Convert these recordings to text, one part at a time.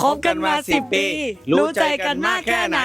คบกันมาสิบปี รู้ใจกันมากแค่ไหน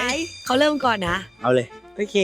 เขาเริ่มก่อนนะ เอาเลย โอเค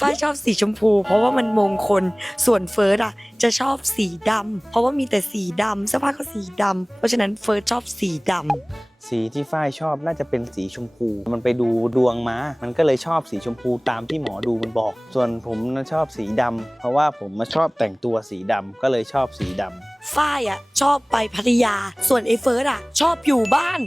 ฝ้ายชอบสีชมพู เพราะว่ามันมงคล ส่วนเฟิร์สอะ จะชอบสีดำเพราะว่ามีแต่สีดำเสื้อผ้าก็สีดำเพราะฉะนั้นเฟิร์สชอบสีดำสีที่ฝ้ายชอบน่าจะเป็นสีชมพู มันไปดูดวงมา มันก็เลยชอบสีชมพูตามที่หมอดูมันบอก ส่วนผมน่ะชอบสีดำเพราะว่าผมมาชอบแต่งตัวสีดำก็เลยชอบสีดำ ฝ้ายอะชอบไปพัทยา ส่วนไอ้เฟิร์สอะ ชอบอยู่บ้าน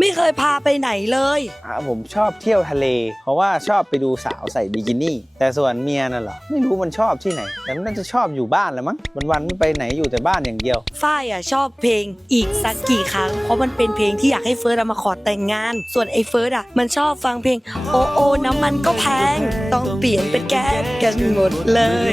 ไม่เคยพาไปไหนเลย อะผมชอบเที่ยวทะเล เพราะว่าชอบไปดูสาวใส่บิกินี่ แต่ส่วนเมียน่ะเหรอไม่รู้มันชอบที่ไหน แต่มันน่าจะชอบอยู่บ้านแหละมั้งวันๆไม่ไปไหนอยู่แต่บ้านอย่างเดียว ฝ้ายอะชอบเพลงอีกสักกี่ครั้ง เพราะมันเป็นเพลงที่อยากให้เฟิร์สอะมาขอแต่งงาน ส่วนไอ้เฟิร์สอะมันชอบฟังเพลงโอโอน้ำมันก็แพง ต้องเปลี่ยนเป็นแก๊สกันหมดเลย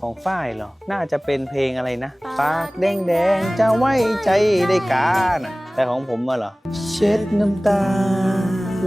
ของฝ้ายเหรอ น่าจะเป็นเพลงอะไรนะปากแดงแดงๆจะไว้ใจได้กาน่ะแต่ของผมอะเหรอ เช็ดน้ำตา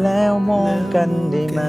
แล้วมองกันได้ไหม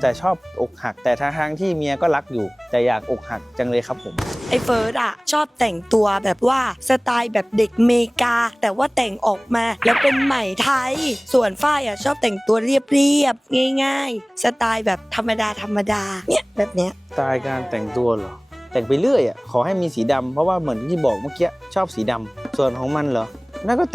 แต่ชอบอกหัก แต่ทางๆที่เมียก็รักอยู่ แต่อยากอกหักจังเลยครับผม ไอ้เฟิร์สอะชอบแต่งตัวแบบว่าสไตล์แบบเด็กเมกา แต่ว่าแต่งออกมาแล้วเป็นใหม่ไทย ส่วนฝ้ายอะชอบแต่งตัวเรียบๆง่าย ๆ สไตล์แบบธรรมดาธรรมดาเนี่ยแบบเนี้ยสไตล์การแต่งตัวเหรอ แต่งไปเรื่อยอะขอให้มีสีดำเพราะว่าเหมือนที่บอกเมื่อกี้ชอบสีดำส่วนของมันเหรอนั่นก็แ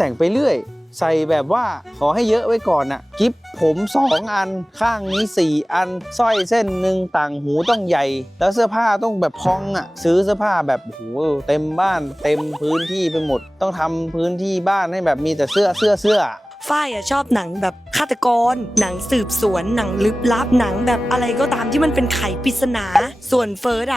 ต่งไปเรื่อย ใส่แบบว่าขอให้เยอะไว้ก่อนน่ะกิฟผมสองอันข้างนี้สี่อันสร้อยเส้นหนึ่งต่างหูต้องใหญ่ แล้วเสื้อผ้าต้องแบบพองอะซื้อเสื้อผ้าแบบโอ้โหเต็มบ้าน เต็มพื้นที่ไปหมด ต้องทำพื้นที่บ้านให้แบบมีแต่เสื้อเสื้อเสื้อ ฝ้ายอะชอบหนังแบบฆาตกร หนังสืบสวน หนังลึกลับ หนังแบบอะไรก็ตามที่มันเป็นไขปริศนา ส่วนเฟิร์สอ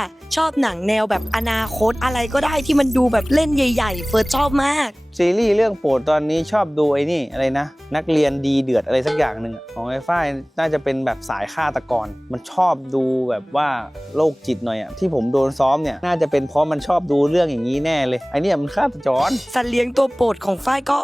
ะชอบหนังแนวแบบอนาคตอะไรก็ได้ที่มันดูแบบเล่นใหญ่ ๆ เฟิร์สชอบมาก ซีรีส์เรื่องโปรดตอนนี้ชอบดูไอ้นี่อะไรนะ นักเรียนดีเดือดอะไรสักอย่างหนึ่งอะของไอ้ฝ้ายน่าจะเป็นแบบสายฆาตกร มันชอบดูแบบว่าโรคจิตหน่อยอะที่ผมโดนซ้อมเนี่ยน่าจะเป็นเพราะมันชอบดูเรื่องอย่างนี้แน่เลยไอ้เนี่ยมันฆาตจร สัตว์เลี้ยงตัวโปรดของฝ้ายก็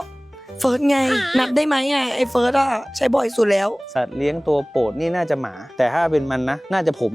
เฟิร์สไง นับได้ไหมอะไอ้เฟิร์สอะใช้บ่อยสุดแล้ว สัตว์เลี้ยงตัวโปรดนี่น่าจะหมา แต่ถ้าเป็นมันนะ น่าจะผม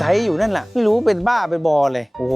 ใช้อยู่นั่นแหละไม่รู้เป็นบ้าเป็นบอเลย โอ้โห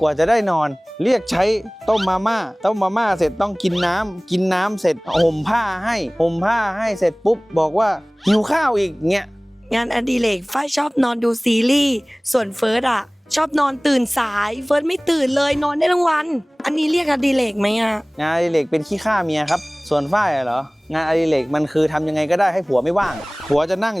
กว่าจะได้นอน เรียกใช้ต้มมาม่าต้มมาม่าเสร็จต้องกินน้ำกินน้ำเสร็จห่มผ้าให้ห่มผ้าให้เสร็จปุ๊บบอกว่าหิวข้าวอีกเงี้ย งานอดิเรกฝ้ายชอบนอนดูซีรีส์ส่วนเฟิร์สอะชอบนอนตื่นสายเฟิร์สไม่ตื่นเลยนอนได้ทั้งวัน อันนี้เรียกอดิเรกไหมอะงานอดิเรกเป็นขี้ข้าเมียครับ ส่วนฝ้ายอะเหรองานอดิเรกมันคือทำยังไงก็ได้ให้ผัวไม่ว่าง ผัวจะนั่งอ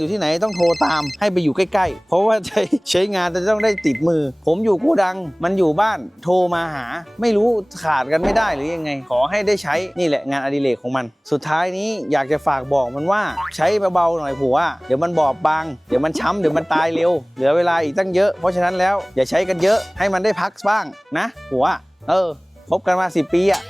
ยู่ที่ไหนต้องโทรตามให้ไปอยู่ใกล้ๆ เพราะว่าใช้ใช้งานจะต้องได้ติดมือ ผมอยู่กู้ดัง มันอยู่บ้านโทรมาหา ไม่รู้ขาดกันไม่ได้หรือยังไง ขอให้ได้ใช้นี่แหละงานอดิเรกของมัน สุดท้ายนี้อยากจะฝากบอกมันว่าใช้เบาๆหน่อยผัวเดี๋ยวมันบอบบาง เดี๋ยวมันช้ำเดี๋ยวมันตายเร็ว เหลือเวลาอีกตั้งเยอะ เพราะฉะนั้นแล้วอย่าใช้กันเยอะให้มันได้พักบ้างนะผัวเออคบกันมาสิปีอะ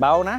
เบานะ